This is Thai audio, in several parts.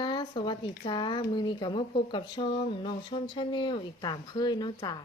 จ้าสวัสดีจ้า มือนี้ก็มาพบกับช่องน้องช่อนชาแนลอีกตามเคยเนาะจ้า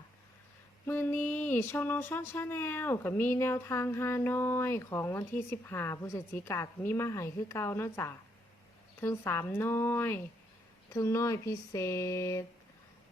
มือนี้ช่องน้องช่อนชาแนลก็มีแนวทางฮานอยของวันที่สิบห้าพฤศจิกายนมีมาหายคือเก่าเนาะจ้าเทิงสามน้อยเทิงน้อยพิเศษ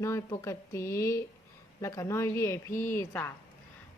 น้อยปกติ แล้วก็น้อย VIP จ้ะ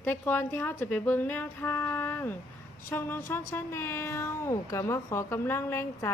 แต่ก่อนที่เราจะไปเบิ่งแนวทาง ช่องน้องช่อนชาแนลก็มาขอกำลังแรงใจ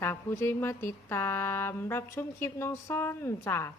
จากผู้ที่มาติดตามรับชมคลิปน้องซ่อนจาก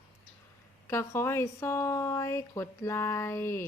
ก็ขอให้ซอย กดไลค์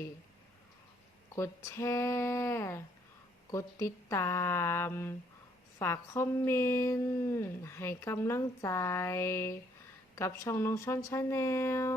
กดแชร์กดติดตาม ฝากคอมเมนต์ให้กำลังใจ กับช่องน้องช่อนชาแนล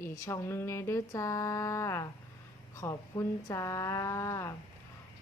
อีกช่องหนึ่งในเด้อจ้า ขอบคุณจ้า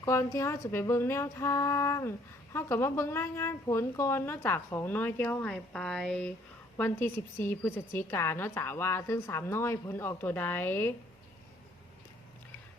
ก่อนที่เราจะไปเบิ่งแนวทาง เรากับมาเบิ่งรายงานผลก่อนเนอกจากของน้อยที่เราหายไป วันที่ 14พฤศจิกายนนอกจากว่าซึ่งสามน้อยผลออกตัวใด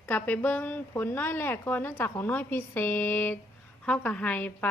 กลับไปเบิ่งผลน้อยแรกก่อนเนอกจากของน้อยพิเศษเฮาก็ให้ไป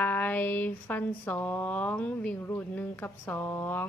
ฟันสองวิ่งรูดหนึ่งกับสอง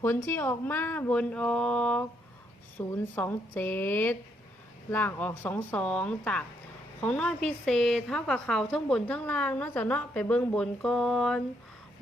ผลที่ออกมาบนออก 027ล่างออก 22 จาก ของน้อยพิเศษเท่ากับเขาทั้งบนทั้งล่างนอกจากเนาะไปเบิ่งบนก่อน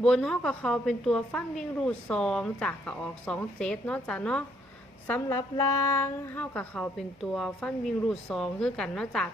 บนเท่ากับเขาเป็นตัวฟันวิ่งรูดสองจากกับออกสองเจ็ดนาะจ้ะเนาะสำหรับล่างเท่ากับเขาเป็นตัวฟันวิ่งรูดสองคือกันนาะจาก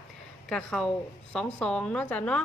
กับเขาสองสองนาะจ้ะเนาะ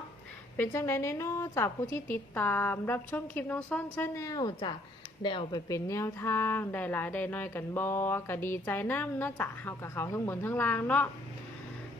เป็นจังไดแน่เนอจากผู้ที่ติดตามรับชมคลิปน้องซ่อนชาแนลจ้ะได้เอาไปเป็นแนวทาง ได้หลายได้น้อยกันบอก็ดีใจน้ำเนาะจ้ะเฮากับเขาทั้งบนทั้งล่างเนาะ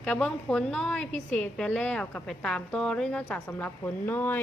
กระเบื้องผลน้อยพิเศษไปแล้วกลับไปตามต่อเลยนอกจากสำหรับผลน้อย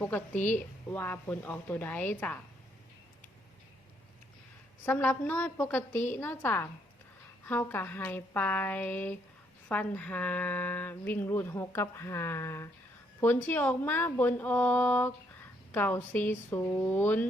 ปกติว่าผลออกตัวใดจ้ะสำหรับน้อยปกตินอกจากเฮากะหายไป ฟันหา วิ่งรูดหกกับหา ผลที่ออกมาบนออกเก่าสี่ศูนย์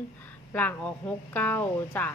หล่างออกหกเก้าจ้ะ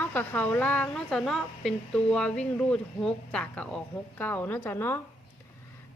ท่ากับเขาล่างนอกจากเนาะเป็นตัววิ่งรูดหกจากกับออกหกเก้านอกจากเนาะ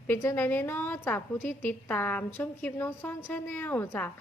เป็นจังใดในเนอกจากผู้ที่ติดตามชมคลิปน้องซ่อนชาแนลจาก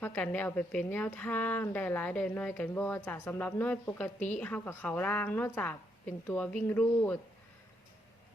พักกันได้เอาไปเป็นแนวทางได้หลายได้น้อยกันบ่จากสำหรับน้อยปกติเท่ากับเขาล่างนอกจากเป็นตัววิ่งรูด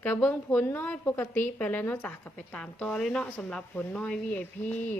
กระเบื้องผลน้อยปกติไปแล้วนอกจากกับไปตามต่อเลยเนาะสำหรับผลน้อย VIP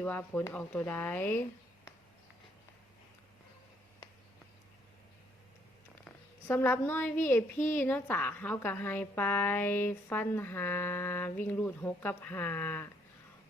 ว่าผลออกตัวใด สำหรับน้อย VIP เนอกจาเฮาก็ให้ไป ฟันหา วิ่งรูดหกกับหา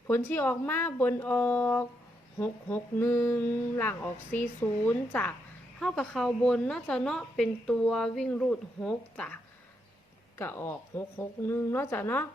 ผลที่ออกมาบนออกหกหกหนึ่งหลังออกสี่ศูนย์จากเฮากับเขาบนเนอกจาเนาะเป็นตัววิ่งรูดหกจากก็ออกหกหกหนึ่งเนอกจาเนาะ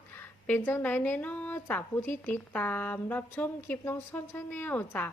เป็นจังไดแน่นอจากผู้ที่ติดตามรับชมคลิปน้องซ่อนชาแนลจาก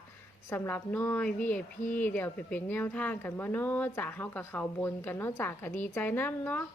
สำหรับน้อย VIP เดี๋ยวไปเป็นแนวทางกันบ่เนาะจากเฮากับเขาบนกันเนาะจากก็ดีใจน้ำเนาะ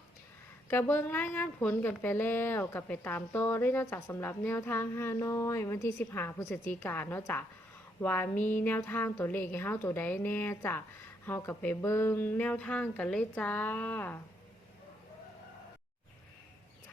กระเบื้องรายงานผลกันไปแล้วกับไปตามต่อด้เนาะจากสำหรับแนวทางห้าน้อย วันที่15พฤศจิกานเนาะจากว่ามีแนวทางตัวเลขให้เฮาตัวใดแน่จากเฮากับไปเบิ่งแนวทางกันเลยจ้า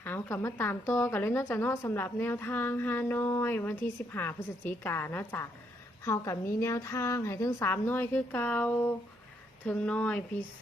เฮากลับมาตามต่อกันเลยเนาะจากเนาะสำหรับแนวทางห้าน้อย วันที่15พฤศจิกานเนาะจาก เฮากับมีแนวทางให้ถึงสามน้อยคือเก่าถึงน้อยพิเศ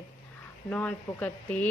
ษ น้อยปกติ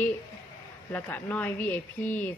แล้วก็น้อย VIP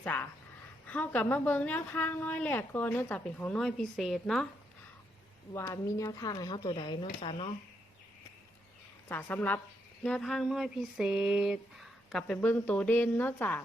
จ้ะเฮากับมาเบิ่งแนวทางน้อยแรกก่อนเนื่องจากเป็นของน้อยพิเศษเนาะว่ามีแนวทางให้เฮาตัวใดเนาะจ้ะเนาะจ้ะสำหรับแนวทางน้อยพิเศษกลับไปเบิ่งตัวเด่นเนาะจ้ะ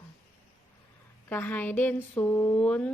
ก็ให้เด่นศูนย์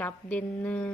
กับเด่นหนึ่ง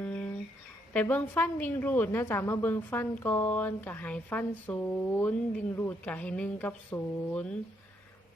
เบิ่งฟันวิงรูดนะจ๊ะมาเบิ่งฟันก่อนก็ให้ฟันศูนย์วิงรูดก็ให้หนึ่งกับศูนย์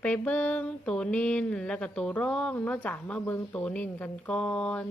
ไปเบิ่งตัวเน้นแล้วก็ตัวร่องเนาะจ๊ะมาเบิ่งตัวเน้นกันก่อน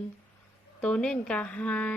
ตัวเน้นก็ให้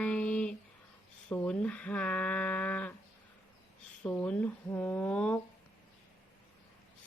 ศูนย์ห้าศูนย์หก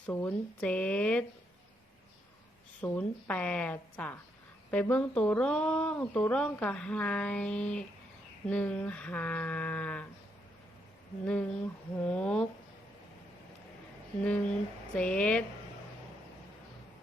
ศูนย์เจ็ดศูนย์แปดจ้ะไปเบิ่งตัวร่องตัวร่องก็ให้ หนึ่งห้าหนึ่งหกหนึ่งเจ็ด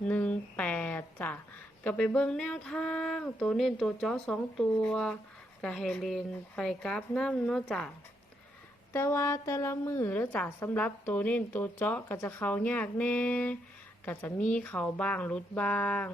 หนึ่งแปดจ้ะก็ไปเบิ่งแนวทาง ตัวเน้นตัวจอสองตัวก็ให้เล่นไปกราฟน้ำเนาะจ้ะแต่ว่าแต่ละมือแล้วจ้ะสำหรับตัวเน้นตัวเจาะก็จะเข้ายากแน่ ก็จะมีเขาบ้างรุดบ้าง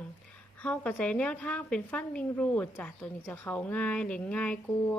เฮาก็ใช้แนวทางเป็นฟันบิงรูดจ้ะตัวนี้จะเข้าง่ายเล่นง่ายกลัว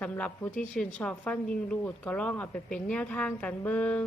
สำหรับผู้ที่ชื่นชอบฟันบิงรูดก็ลองเอาไปเป็นแนวทางกันเบิง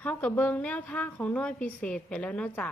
เฮากับเบิงแนวทางของน้อยพิเศษไปแล้วเนาะจ้ะ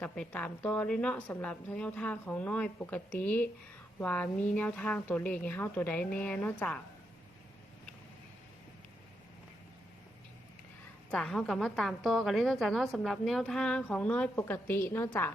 ก็ไปตามต่อเลยเนาะสำหรับแนวทางของน้อยปกติ ว่ามีแนวทางตัวเลขให้เฮาตัวใดแน่เนาะจ้ะจ้ะเฮาก็มาตามต่อกันเลยเนาะจ้ะเนาะสำหรับแนวทางของน้อยปกติเนาะจ้ะ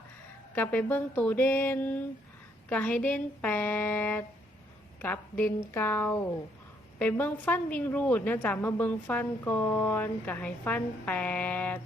ก็ไปเบิ่งตัวเด่นก็ให้เด่นแปดกับเด่นเก้าไปเบิ่งฟันวิ่งรูดเนาะจ้ะมาเบิ่งฟันก่อนก็ให้ฟันแปด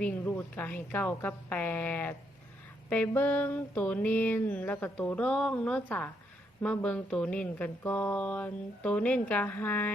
วิ่งรูดก็ให้เก้ากับแปดไปเบิ่งตัวเน้นแล้วก็ตัวร่องเนาะจ้ะมาเบิ่งตัวเน้นกันก่อน ตัวเน้นก็ให้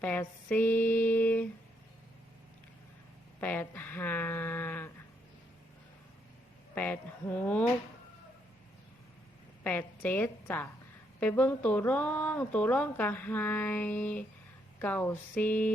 แปดสี่แปดห้า ดหกแปดเจ็ดจ้ะไปเบิ่งตัวร่อง ตัวร่องก็ให้เก้าสี่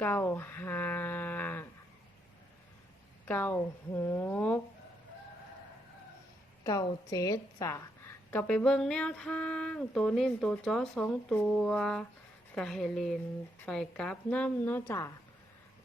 เก้าหาเก้าหกเก้าเจ็ดจ้ะก็ไปเบิ่งแนวทาง ตัวเน้นตัวจอสองตัวก็ให้เล่นไปกลับน้ำเนาะจ้ะ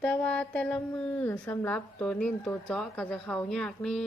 แต่ว่าแต่ละมือสำหรับตัวเน้นตัวเจาะก็จะเข้ายากแน่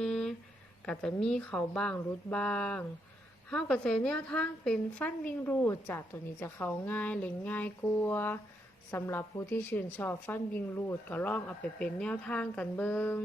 ก็จะมีเขาบ้างรุดบ้างเฮาก็ใช้แนวทางเป็นฟันวิ่งรูดจ้ะตัวนี้จะเข้าง่ายเล่นง่ายกว่าสำหรับผู้ที่ชื่นชอบฟันวิ่งรูดก็ลองเอาไปเป็นแนวทางกันเบิง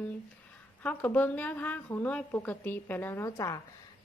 เฮาก็เบิงแนวทางของน้อยปกติไปแล้วเนาะจ้ะ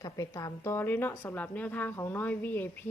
ก็ไปตามต่อเลยเนาะสำหรับแนวทางของน้อย VIP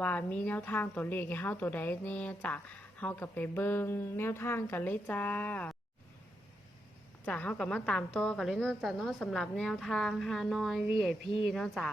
ว่ามีแนวทางตัวเลขให้เฮาตัวใดแน่จ้ะากับไปเบิงแนวทางกันเลยจ้าจ้าเฮากับมาตามต่อกันเลยเนาะจ้าเนาะสำหรับแนวทางฮานอย VIP เนาะจ้า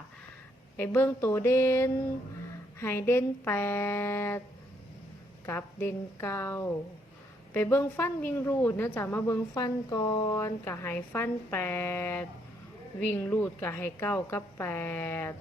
ไปเบิ่งตัวเด่นไฮเด่นแปดกับเด่นเก้าไปเบิ่งฟันวิ่งรูดเนาะจ้ามาเบิ่งฟันก่อนกับไฮฟันแปดวิ่งรูดกับไฮเก้ากับแปด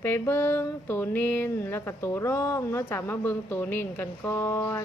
ไปเบิ่งตัวเน้นแล้วก็ตัวร่องเนาะจากมาเบิ่งตัวเน้นกันก่อน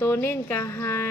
ตัวเน้นก็ให้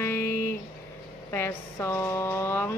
แปดสอง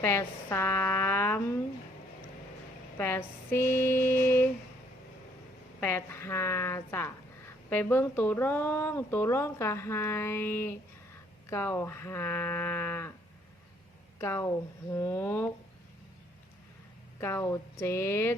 แปดสามแปดสี่แปดห้าจ้ะไปเบิ่งตัวร่องตัวร่องก็ให้เก้าห้าเก้าหกเก้าเจ็ด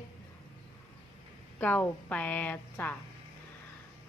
เก้าแปดจ้ะ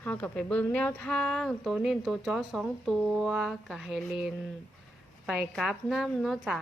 เฮากับไปเบิ่งแนวทางตัวเน้นตัวจอสองตัวกับให้เลนไปกลับน้ำเนาะจ้ะ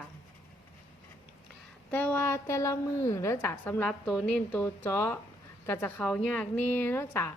แต่ว่าแต่ละมือเนาะจ้ะสำหรับตัวเน้นตัวเจาะก็จะเขายากแน่เนาะจ้ะ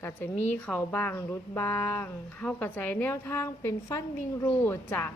ก็จะมีเขาบ้างรุดบ้างเฮาก็ใช้แนวทางเป็นฟันวิ่งรูจ้ะ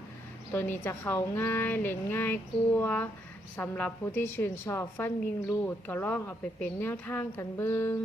ตัวนี้จะเขาง่ายเล่นง่ายกว่า สำหรับผู้ที่ชื่นชอบฟันวิ่งรูดก็ลองเอาไปเป็นแนวทางกันเบิง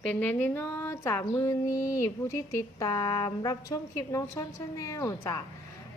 เป็นแน่นี่เนาะจากมือนี้ผู้ที่ติดตามรับชมคลิปน้องช่อนชาแนลจ้ะ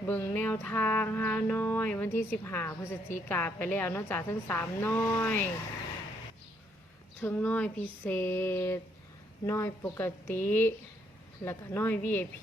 เบิ่งแนวทางฮานอย วันที่15พฤศจิกาไปแล้วนอกจากทั้งสามน้อยทั้งน้อยพิเศษ น้อยปกติ แล้วก็น้อย VIP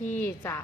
จ้ะ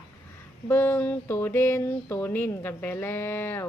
เบิ่งตัวเด่นตัวนิ่นกันไปแล้ว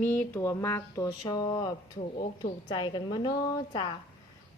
มีตัวมากตัวชอบ ถูกอกถูกใจกันมาเนาะจ้ะ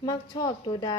มักชอบตัวใด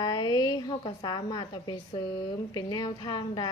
เฮาก็สามารถเอาไปเสริมเป็นแนวทางใด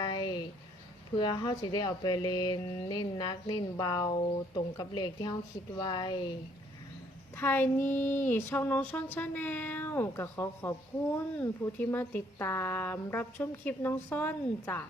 เพื่อเฮาสิได้เอาไปเล่นเน้นนักเน้นเบาตรงกับเลขที่เฮาคิดไว้ทายนี้ช่องน้องช่อนชาแนลก็ขอขอบคุณผู้ที่มาติดตามรับชมคลิปน้องซ่อนจ้ะ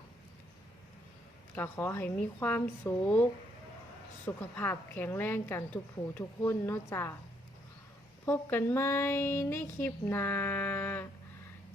ก็ขอให้มีความสุข สุขภาพแข็งแรงกันทุกผู้ทุกคนเนาะจ้าพบกันใหม่ในคลิปหน้า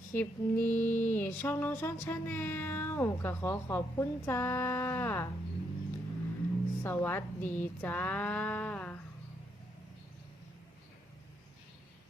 คลิปนี้ช่องน้องช่องชาแนลก็ขอขอบคุณจ้า สวัสดีจ้า